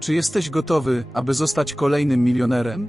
Czy jesteś gotowy, aby zostać kolejnym milionerem?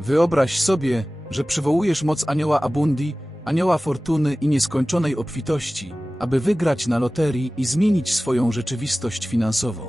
Wyobraź sobie, że przywołujesz moc anioła Abundi, anioła fortuny i nieskończonej obfitości, aby wygrać na loterii i zmienić swoją rzeczywistość finansową.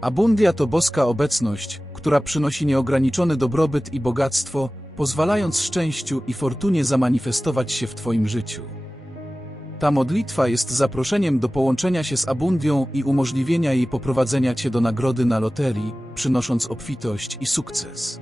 Abundia to boska obecność, która przynosi nieograniczony dobrobyt i bogactwo, pozwalając szczęściu i fortunie zamanifestować się w Twoim życiu. Ta modlitwa jest zaproszeniem do połączenia się z Abundią i umożliwienia jej poprowadzenia Cię do nagrody na loterii, przynosząc obfitość i sukces.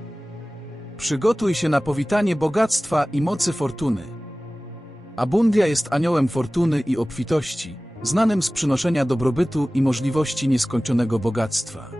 Przygotuj się na powitanie bogactwa i mocy fortuny. Abundia jest aniołem fortuny i obfitości, znanym z przynoszenia dobrobytu i możliwości nieskończonego bogactwa.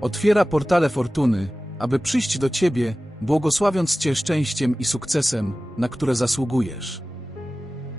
Otwiera portale fortuny, aby przyjść do Ciebie, błogosławiąc Cię szczęściem i sukcesem, na które zasługujesz.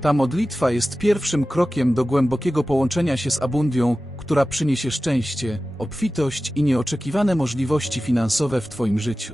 Ta modlitwa jest pierwszym krokiem do głębokiego połączenia się z Abundią, która przyniesie szczęście, obfitość i nieoczekiwane możliwości finansowe w Twoim życiu.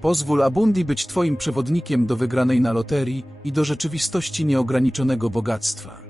Pozwól Abundi być Twoim przewodnikiem do wygranej na loterii i do rzeczywistości nieograniczonego bogactwa.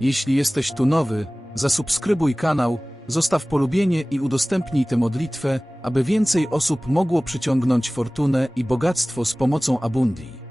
Jeśli jesteś tu nowy, zasubskrybuj kanał, zostaw polubienie i udostępnij tę modlitwę, aby więcej osób mogło przyciągnąć fortunę i bogactwo z pomocą Abundi.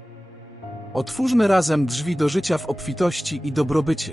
Otwórzmy razem drzwi do życia w obfitości i dobrobycie.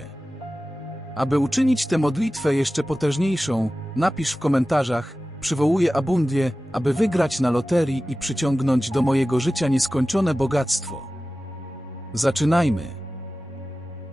Aby uczynić tę modlitwę jeszcze potężniejszą, napisz w komentarzach, przywołuję Abundię, aby wygrać na loterii i przyciągnąć do mojego życia nieskończone bogactwo. Zaczynajmy.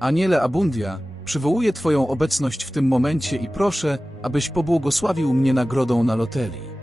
Aniele Abundia, przywołuję Twoją obecność w tym momencie i proszę, abyś pobłogosławił mnie nagrodą na loterii.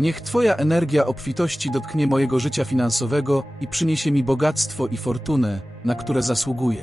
Niech Twoja energia obfitości dotknie mojego życia finansowego i przyniesie mi bogactwo i fortunę, na które zasługuję.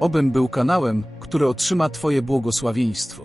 Obym był kanałem, który otrzyma Twoje błogosławieństwo.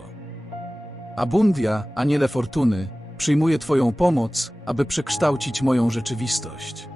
Abundia, aniele fortuny, przyjmuję Twoją pomoc, aby przekształcić moją rzeczywistość.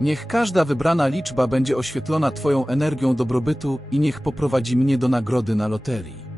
Niech każda wybrana liczba będzie oświetlona Twoją energią dobrobytu i niech poprowadzi mnie do nagrody na loterii.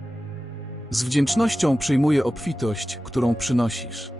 Z wdzięcznością przyjmuję obfitość, którą przynosisz.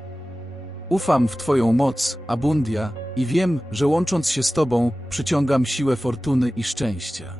Ufam w Twoją moc, Abundia, i wiem, że łącząc się z Tobą, przyciągam siłę fortuny i szczęścia.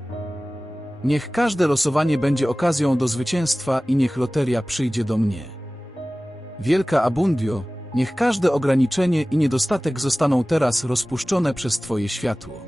Niech każde losowanie będzie okazją do zwycięstwa i niech loteria przyjdzie do mnie. Wielka Abundio, niech każde ograniczenie i niedostatek zostaną teraz rozpuszczone przez Twoje światło.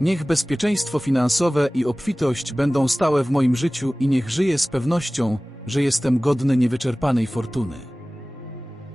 Niech bezpieczeństwo finansowe i obfitość będą stałe w moim życiu i niech żyję z pewnością, że jestem godny niewyczerpanej fortuny.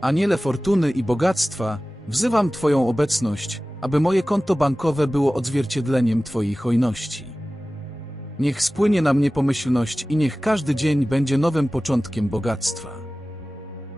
Aniele fortuny i bogactwa, wzywam Twoją obecność, aby moje konto bankowe było odzwierciedleniem Twojej hojności. Niech spłynie na mnie pomyślność i niech każdy dzień będzie nowym początkiem bogactwa.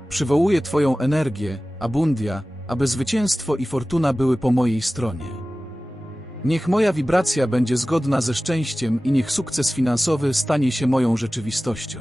Przywołuję Twoją energię, abundia, aby zwycięstwo i fortuna były po mojej stronie. Niech moja wibracja będzie zgodna ze szczęściem i niech sukces finansowy stanie się moją rzeczywistością.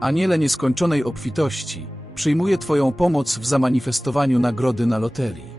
Aniele nieskończonej obfitości, przyjmuję Twoją pomoc w zamanifestowaniu nagrody na loterii.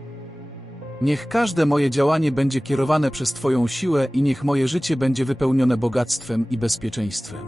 Niech każde moje działanie będzie kierowane przez Twoją siłę i niech moje życie będzie wypełnione bogactwem i bezpieczeństwem.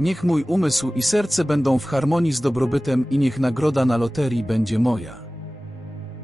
Niech mój umysł i serce będą w harmonii z dobrobytem i niech nagroda na loterii będzie moja.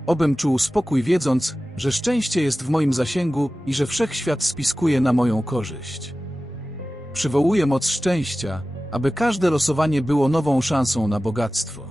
Obym czuł spokój wiedząc, że szczęście jest w moim zasięgu i że wszechświat spiskuje na moją korzyść. Przywołuję moc szczęścia, aby każde losowanie było nową szansą na bogactwo.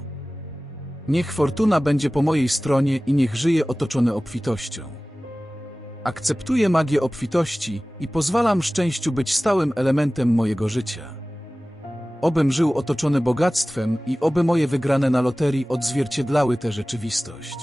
Niech fortuna będzie po mojej stronie i niech żyje otoczony obfitością. Akceptuję magię obfitości i pozwalam szczęściu być stałym elementem mojego życia. Obym żył otoczony bogactwem i oby moje wygrane na loterii odzwierciedlały tę rzeczywistość.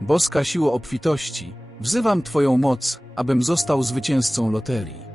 Boska siło obfitości, wzywam Twoją moc, abym został zwycięzcą loterii.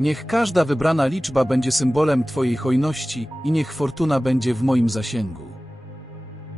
Niech każda wybrana liczba będzie symbolem Twojej hojności i niech fortuna będzie w moim zasięgu.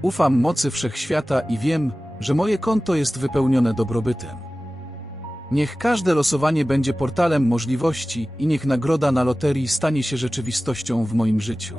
Ufam mocy wszechświata i wiem, że moje konto jest wypełnione dobrobytem. Niech każde losowanie będzie portalem możliwości i niech nagroda na loterii stanie się rzeczywistością w moim życiu.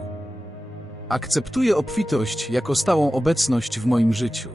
Akceptuję obfitość jako stałą obecność w moim życiu.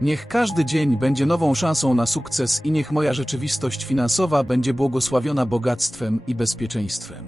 Niech każdy dzień będzie nową szansą na sukces i niech moja rzeczywistość finansowa będzie błogosławiona bogactwem i bezpieczeństwem.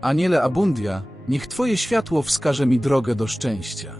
Aniele Abundia, niech Twoje światło wskaże mi drogę do szczęścia.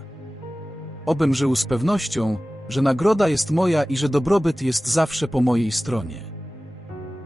Obym żył z pewnością, że nagroda jest moja i że dobrobyt jest zawsze po mojej stronie.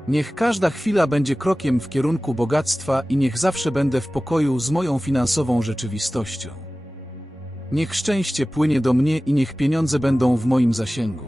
Niech każda chwila będzie krokiem w kierunku bogactwa i niech zawsze będę w pokoju z moją finansową rzeczywistością. Niech szczęście płynie do mnie i niech pieniądze będą w moim zasięgu.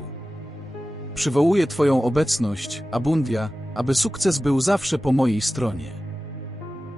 Przywołuję Twoją obecność, Abundia, aby sukces był zawsze po mojej stronie.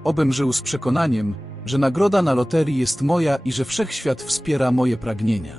Obym żył z przekonaniem, że nagroda na loterii jest moja i że wszechświat wspiera moje pragnienia.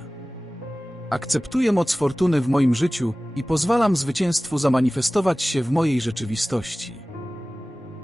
Akceptuję moc fortuny w moim życiu i pozwalam zwycięstwu zamanifestować się w mojej rzeczywistości.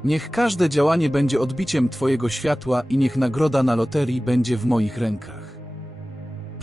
Niech każde działanie będzie odbiciem Twojego światła i niech nagroda na loterii będzie w moich rękach.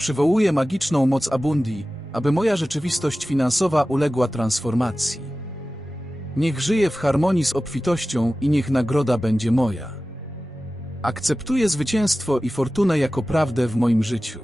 Przywołuję magiczną moc Abundi, aby moja rzeczywistość finansowa uległa transformacji. Niech żyję w harmonii z obfitością i niech nagroda będzie moja. Akceptuję zwycięstwo i fortunę jako prawdę w moim życiu.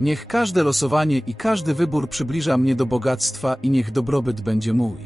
Niech każde losowanie i każdy wybór przybliża mnie do bogactwa i niech dobrobyt będzie mój.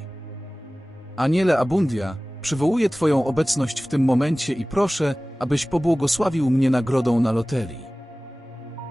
Aniele Abundia, przywołuję Twoją obecność w tym momencie i proszę, abyś pobłogosławił mnie nagrodą na loterii.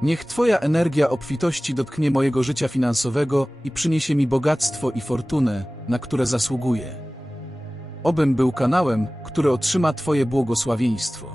Niech Twoja energia obfitości dotknie mojego życia finansowego i przyniesie mi bogactwo i fortunę, na które zasługuję. Obym był kanałem, który otrzyma Twoje błogosławieństwo.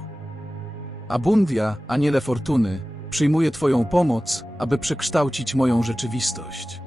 Abundia, aniele fortuny, przyjmuję Twoją pomoc, aby przekształcić moją rzeczywistość.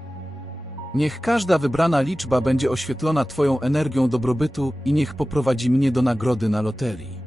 Niech każda wybrana liczba będzie oświetlona Twoją energią dobrobytu i niech poprowadzi mnie do nagrody na loterii.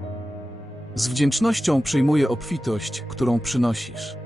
Z wdzięcznością przyjmuję obfitość, którą przynosisz.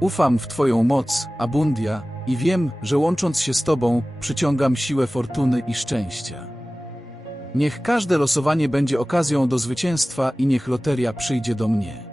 Ufam w Twoją moc, Abundia, i wiem, że łącząc się z Tobą, przyciągam siłę fortuny i szczęścia. Niech każde losowanie będzie okazją do zwycięstwa i niech loteria przyjdzie do mnie.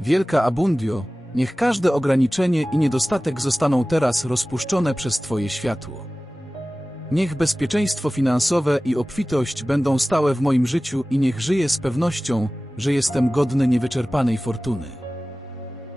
Wielka Abundio, niech każde ograniczenie i niedostatek zostaną teraz rozpuszczone przez Twoje światło. Niech bezpieczeństwo finansowe i obfitość będą stałe w moim życiu i niech żyję z pewnością, że jestem godny niewyczerpanej fortuny.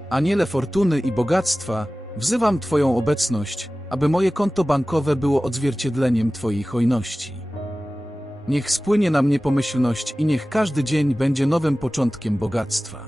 Aniele fortuny i bogactwa, wzywam Twoją obecność, aby moje konto bankowe było odzwierciedleniem Twojej hojności. Niech spłynie na mnie pomyślność i niech każdy dzień będzie nowym początkiem bogactwa.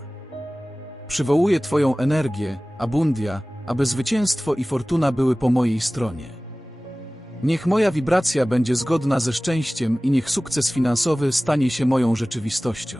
Przywołuję Twoją energię, Abundia, aby zwycięstwo i fortuna były po mojej stronie. Niech moja wibracja będzie zgodna ze szczęściem i niech sukces finansowy stanie się moją rzeczywistością.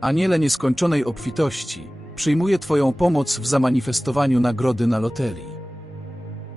Aniele nieskończonej obfitości, przyjmuję Twoją pomoc w zamanifestowaniu nagrody na loterii.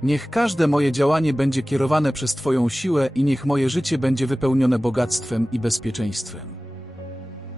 Niech każde moje działanie będzie kierowane przez Twoją siłę i niech moje życie będzie wypełnione bogactwem i bezpieczeństwem.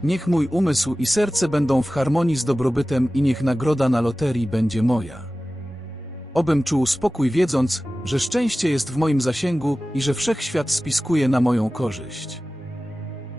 Niech mój umysł i serce będą w harmonii z dobrobytem i niech nagroda na loterii będzie moja. Obym czuł spokój wiedząc, że szczęście jest w moim zasięgu i że wszechświat spiskuje na moją korzyść.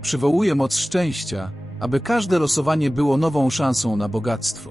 Przywołuję moc szczęścia, aby każde losowanie było nową szansą na bogactwo.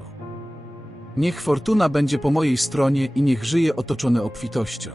Niech fortuna będzie po mojej stronie i niech żyje otoczony obfitością.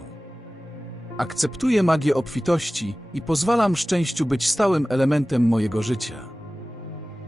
Akceptuję magię obfitości i pozwalam szczęściu być stałym elementem mojego życia.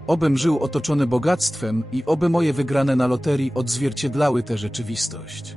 Obym żył otoczony bogactwem i oby moje wygrane na loterii odzwierciedlały tę rzeczywistość.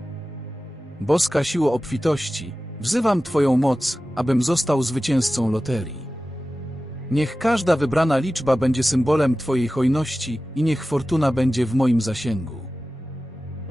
Boska siło obfitości, wzywam Twoją moc, abym został zwycięzcą loterii. Niech każda wybrana liczba będzie symbolem Twojej hojności i niech fortuna będzie w moim zasięgu.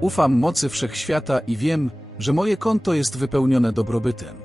Ufam mocy wszechświata i wiem, że moje konto jest wypełnione dobrobytem.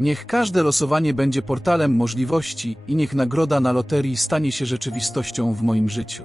Niech każde losowanie będzie portalem możliwości i niech nagroda na loterii stanie się rzeczywistością w moim życiu.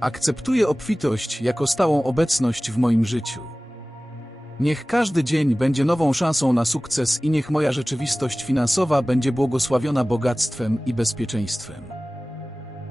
Akceptuję obfitość jako stałą obecność w moim życiu. Niech każdy dzień będzie nową szansą na sukces i niech moja rzeczywistość finansowa będzie błogosławiona bogactwem i bezpieczeństwem.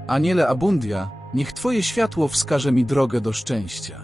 Aniele Abundia, niech Twoje światło wskaże mi drogę do szczęścia.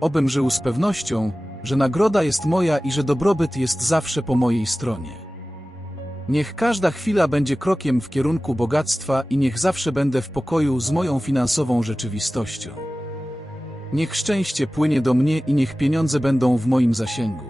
Obym żył z pewnością, że nagroda jest moja i że dobrobyt jest zawsze po mojej stronie. Niech każda chwila będzie krokiem w kierunku bogactwa i niech zawsze będę w pokoju z moją finansową rzeczywistością. Niech szczęście płynie do mnie i niech pieniądze będą w moim zasięgu.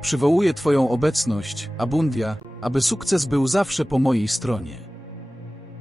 Przywołuję Twoją obecność, Abundia, aby sukces był zawsze po mojej stronie.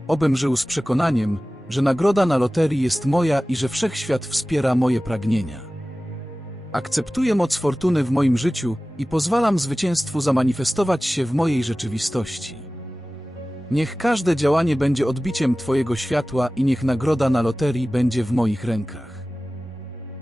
Obym żył z przekonaniem, że nagroda na loterii jest moja i że wszechświat wspiera moje pragnienia. Akceptuję moc fortuny w moim życiu i pozwalam zwycięstwu zamanifestować się w mojej rzeczywistości. Niech każde działanie będzie odbiciem Twojego światła i niech nagroda na loterii będzie w moich rękach.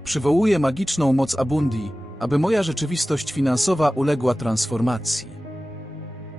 Przywołuję magiczną moc Abundi, aby moja rzeczywistość finansowa uległa transformacji.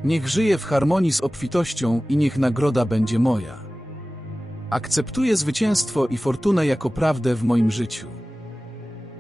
Niech żyję w harmonii z obfitością i niech nagroda będzie moja. Akceptuję zwycięstwo i fortunę jako prawdę w moim życiu.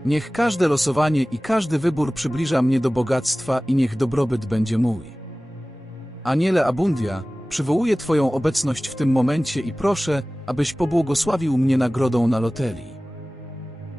Niech każde losowanie i każdy wybór przybliża mnie do bogactwa i niech dobrobyt będzie mój. Aniele Abundia, przywołuję Twoją obecność w tym momencie i proszę, abyś pobłogosławił mnie nagrodą na loterii.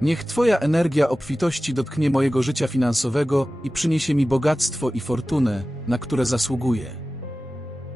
Niech Twoja energia obfitości dotknie mojego życia finansowego i przyniesie mi bogactwo i fortunę, na które zasługuję.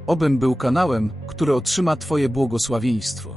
Obym był kanałem, który otrzyma Twoje błogosławieństwo.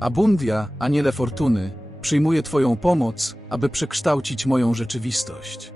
Abundia, aniele fortuny, przyjmuję Twoją pomoc, aby przekształcić moją rzeczywistość.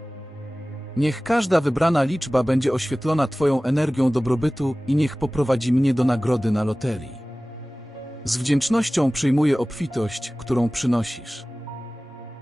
Niech każda wybrana liczba będzie oświetlona Twoją energią dobrobytu i niech poprowadzi mnie do nagrody na loterii. Z wdzięcznością przyjmuję obfitość, którą przynosisz.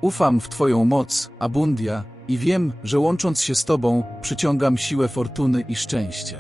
Ufam w Twoją moc, Abundia, i wiem, że łącząc się z Tobą, przyciągam siłę fortuny i szczęścia.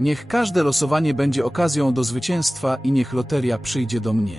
Niech każde losowanie będzie okazją do zwycięstwa i niech loteria przyjdzie do mnie.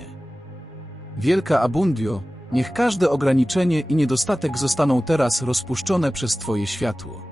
Wielka Abundio, niech każde ograniczenie i niedostatek zostaną teraz rozpuszczone przez Twoje światło.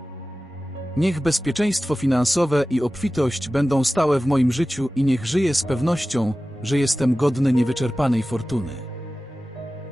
Niech bezpieczeństwo finansowe i obfitość będą stałe w moim życiu i niech żyję z pewnością, że jestem godny niewyczerpanej fortuny.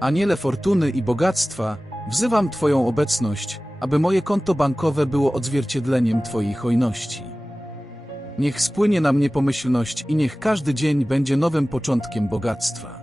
Aniele fortuny i bogactwa, wzywam Twoją obecność, aby moje konto bankowe było odzwierciedleniem Twojej hojności. Niech spłynie na mnie pomyślność i niech każdy dzień będzie nowym początkiem bogactwa.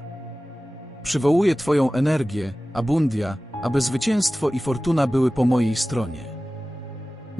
Przywołuję Twoją energię, abundia, aby zwycięstwo i fortuna były po mojej stronie.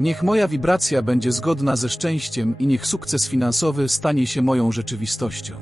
Niech moja wibracja będzie zgodna ze szczęściem i niech sukces finansowy stanie się moją rzeczywistością.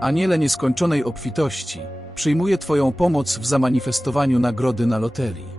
Aniele nieskończonej obfitości, przyjmuję Twoją pomoc w zamanifestowaniu nagrody na loterii.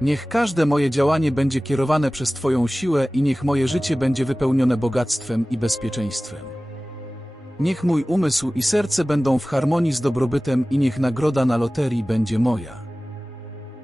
Niech każde moje działanie będzie kierowane przez Twoją siłę i niech moje życie będzie wypełnione bogactwem i bezpieczeństwem. Niech mój umysł i serce będą w harmonii z dobrobytem i niech nagroda na loterii będzie moja.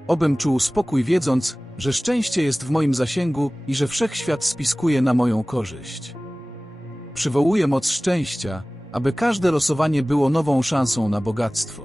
Obym czuł spokój wiedząc, że szczęście jest w moim zasięgu i że wszechświat spiskuje na moją korzyść. Przywołuję moc szczęścia, aby każde losowanie było nową szansą na bogactwo.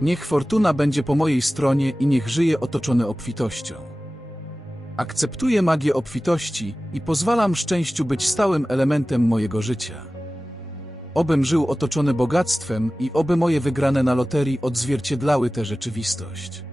Niech fortuna będzie po mojej stronie i niech żyje otoczony obfitością. Akceptuję magię obfitości i pozwalam szczęściu być stałym elementem mojego życia. Obym żył otoczony bogactwem i oby moje wygrane na loterii odzwierciedlały tę rzeczywistość.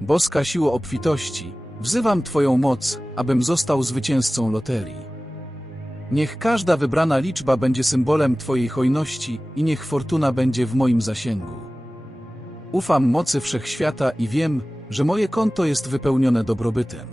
Boska siło obfitości, wzywam Twoją moc, abym został zwycięzcą loterii. Niech każda wybrana liczba będzie symbolem Twojej hojności i niech fortuna będzie w moim zasięgu. Ufam mocy wszechświata i wiem, że moje konto jest wypełnione dobrobytem.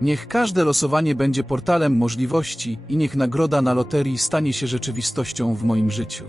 Niech każde losowanie będzie portalem możliwości i niech nagroda na loterii stanie się rzeczywistością w moim życiu.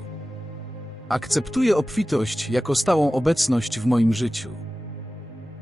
Akceptuję obfitość jako stałą obecność w moim życiu.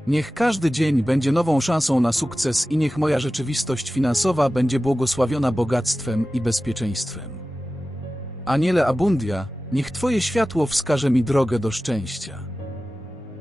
Niech każdy dzień będzie nową szansą na sukces i niech moja rzeczywistość finansowa będzie błogosławiona bogactwem i bezpieczeństwem. Aniele Abundia, niech Twoje światło wskaże mi drogę do szczęścia.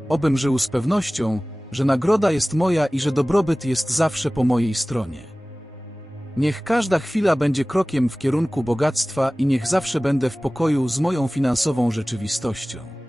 Obym żył z pewnością, że nagroda jest moja i że dobrobyt jest zawsze po mojej stronie. Niech każda chwila będzie krokiem w kierunku bogactwa i niech zawsze będę w pokoju z moją finansową rzeczywistością.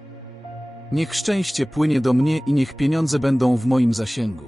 Niech szczęście płynie do mnie i niech pieniądze będą w moim zasięgu.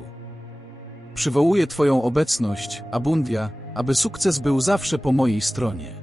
Przywołuję Twoją obecność, Abundia, aby sukces był zawsze po mojej stronie.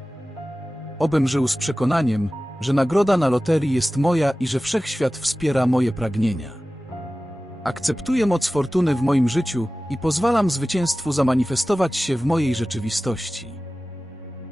Obym żył z przekonaniem, że nagroda na loterii jest moja i że wszechświat wspiera moje pragnienia. Akceptuję moc fortuny w moim życiu i pozwalam zwycięstwu zamanifestować się w mojej rzeczywistości.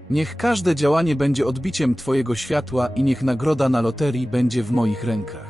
Niech każde działanie będzie odbiciem Twojego światła i niech nagroda na loterii będzie w moich rękach.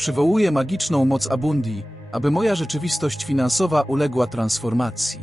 Przywołuję magiczną moc Abundi, aby moja rzeczywistość finansowa uległa transformacji.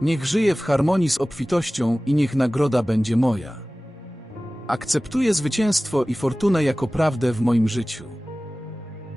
Niech żyję w harmonii z obfitością i niech nagroda będzie moja. Akceptuję zwycięstwo i fortunę jako prawdę w moim życiu.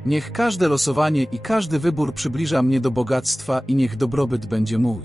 Niech każde losowanie i każdy wybór przybliża mnie do bogactwa i niech dobrobyt będzie mój.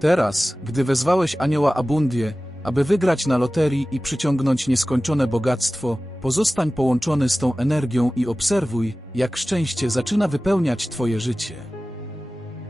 Teraz, gdy wezwałeś anioła Abundię, aby wygrać na loterii i przyciągnąć nieskończone bogactwo, pozostań połączony z tą energią i obserwuj, jak szczęście zaczyna wypełniać Twoje życie.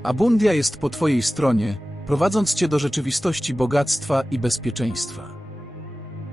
Abundia jest po Twojej stronie, prowadząc Cię do rzeczywistości bogactwa i bezpieczeństwa.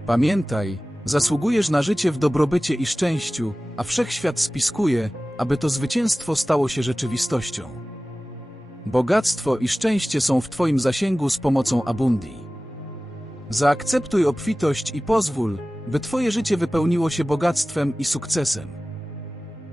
Pamiętaj, zasługujesz na życie w dobrobycie i szczęściu, a wszechświat spiskuje, aby to zwycięstwo stało się rzeczywistością. Bogactwo i szczęście są w Twoim zasięgu z pomocą Abundi. Zaakceptuj obfitość i pozwól, by Twoje życie wypełniło się bogactwem i sukcesem.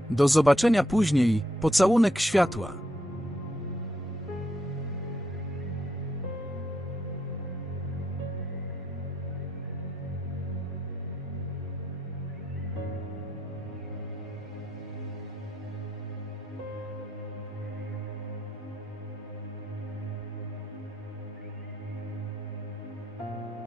Do zobaczenia później, pocałunek światła.